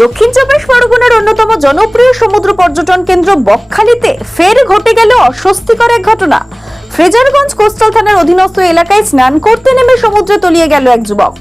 দক্ষিণ চব্বিশ পরগনার অন্যতম জনপ্রিয় সমুদ্র পর্যটন কেন্দ্র বকখালিতে ফের ঘটে গেল অস্বস্তিকর এক ঘটনা। ফ্রেজারগঞ্জ কোস্টাল থানার অধীনস্থ এলাকায় স্নান করতে নেমে সমুদ্রে তলিয়ে গেল এক যুবক।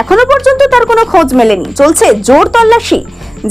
এখনও পর্যন্ত তার কোনো খোঁজ মেলেনি। চলছে জোর তল্লাশি।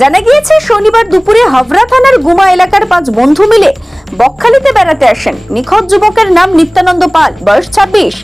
জানা গিয়েছে, শনিবার দুপুরে হাবড়া থানার গুমা এলাকার পাঁচ বন্ধু মিলে বকখালিতে বেড়াতে আসেন। নিখোঁজ যুবকের নাম নিত্যানন্দ পাল, বয়স ছাব্বিশ।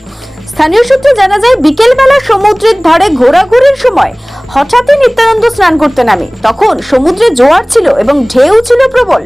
স্থানীয় সূত্রে জানা যায়, বিকেলবেলা সমুদ্রের ধারে ঘোরাঘুরির সময় হঠাৎই নিত্যানন্দ স্নান করতে নামে। তখন সমুদ্রে জোয়ার ছিল এবং ঢেউ ছিল প্রবল।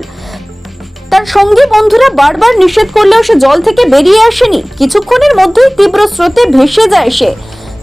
তার সঙ্গী বন্ধুরা বারবার নিষেধ করলেও সে জল থেকে বেরিয়ে আসেনি। কিছুক্ষণের মধ্যেই তীব্র স্রোতে ভেসে যায় সে।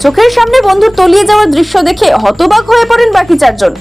চোখের সামনে বন্ধুর তলিয়ে যাওয়ার দৃশ্য দেখে হতবাক হয়ে পড়েন বাকি চারজন।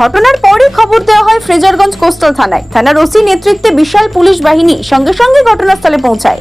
ঘটনার পরই খবর দেওয়া হয় ফ্রেজারগঞ্জ কোস্টাল থানায়। থানার ওসি নেতৃত্বে বিশাল পুলিশ বাহিনী সঙ্গে সঙ্গে ঘটনাস্থলে পৌঁছায়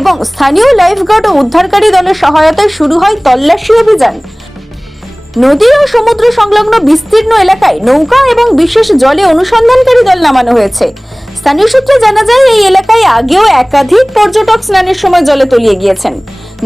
এবং স্থানীয় লাইফগার্ড ও উদ্ধারকারী দলের সহায়তায় শুরু হয় তল্লাশি অভিযান। নদী ও সমুদ্র সংলগ্ন বিস্তীর্ণ এলাকায় নৌকা এবং বিশেষ জলে অনুসন্ধানকারী দল নামানো হয়েছে। স্থানীয় সূত্রে জানা যায়, এই এলাকায় আগেও একাধিক পর্যটক স্নানের সময় জলে তলিয়ে গিয়েছেন।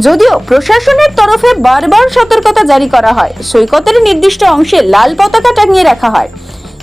যদিও প্রশাসনের তরফে বারবার সতর্কতা জারি করা হয়। সৈকতের নির্দিষ্ট অংশে লাল পতাকা টাঙিয়ে রাখা হয়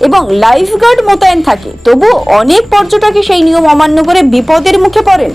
এবং লাইফগার্ড মোতায়েন থাকে। তবুও অনেক পর্যটকই সেই নিয়ম অমান্য করে বিপদের মুখে পড়েন।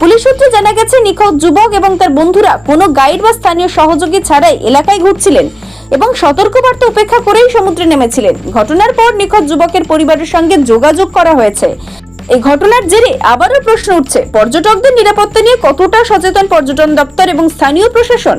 পুলিশ সূত্রে জানা গেছে, নিখোঁজ যুবক এবং তার বন্ধুরা কোনো গাইড বা স্থানীয় সহযোগী ছাড়াই এলাকায় ঘুরছিলেন। এবং সতর্কবার্তা উপেক্ষা করেই সমুদ্রে নেমেছিলেন। ঘটনার পর নিখোঁজ যুবকের পরিবারের সঙ্গে যোগাযোগ করা হয়েছে। এই ঘটনার জেরে আবারও প্রশ্ন উঠছে, পর্যটকদের নিরাপত্তা নিয়ে কতটা সচেতন পর্যটন দপ্তর এবং স্থানীয় প্রশাসন?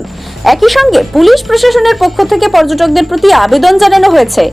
একই সঙ্গে পুলিশ প্রশাসনের পক্ষ থেকে পর্যটকদের প্রতি আবেদন জানানো হয়েছে।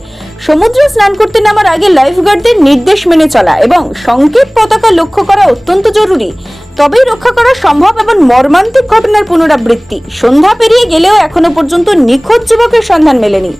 সমুদ্রে স্নান করতে নামার আগে লাইফগার্ডদের নির্দেশ মেনে চলা এবং সংকেত পতাকা লক্ষ্য করা অত্যন্ত জরুরি। তবেই রক্ষা করা সম্ভব এবং মর্মান্তিক ঘটনার পুনরাবৃত্তি। সন্ধ্যা পেরিয়ে গেলেও এখনও পর্যন্ত নিখোঁজ যুবকের সন্ধান মেলেনি।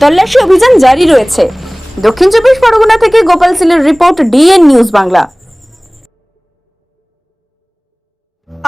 তল্লাশি অভিযান জারি রয়েছে। দক্ষিণ চব্বিশ পরগনা থেকে গোপাল সিলের রিপোর্ট, ডিএন নিউজ বাংলা।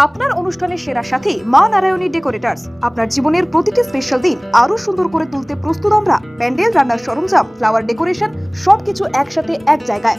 আপনার অনুষ্ঠানের সেরা সাথী মা নারায়ণী ডেকোরেটার্স। আপনার জীবনের প্রতিটি স্পেশাল দিন আরও সুন্দর করে তুলতে প্রস্তুত আমরা। প্যান্ডেল, রান্নার সরঞ্জাম ফ্লাওয়ার ডেকোরেশন সবকিছু একসাথে এক জায়গায়।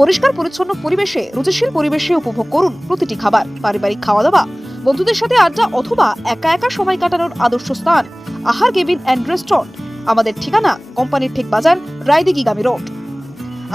পরিষ্কার পরিচ্ছন্ন পরিবেশে, রুচিশীল পরিবেশে উপভোগ করুন প্রতিটি খাবার, পারিবারিক খাওয়া দাওয়া বন্ধুদের সাথে আড্ডা অথবা একা একা সময় কাটানোর আদর্শ স্থান, আহার কেবিন অ্যান্ড রেস্টুরেন্ট, আমাদের ঠিকানা কোম্পানির ঠিক বাজার রায়দিঘি গামী রোড।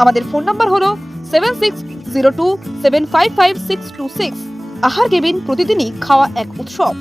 আমাদের ফোন নাম্বার হলো seven six zero two seven five five six two six. Ahar cabin প্রতিদিনই খাওয়া এক উৎসব।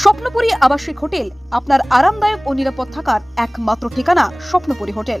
স্বপ্নপুরী আবাসিক হোটেল, আপনার আরামদায়ক ও নিরাপদ থাকার একমাত্র ঠিকানা স্বপ্নপুরী হোটেল।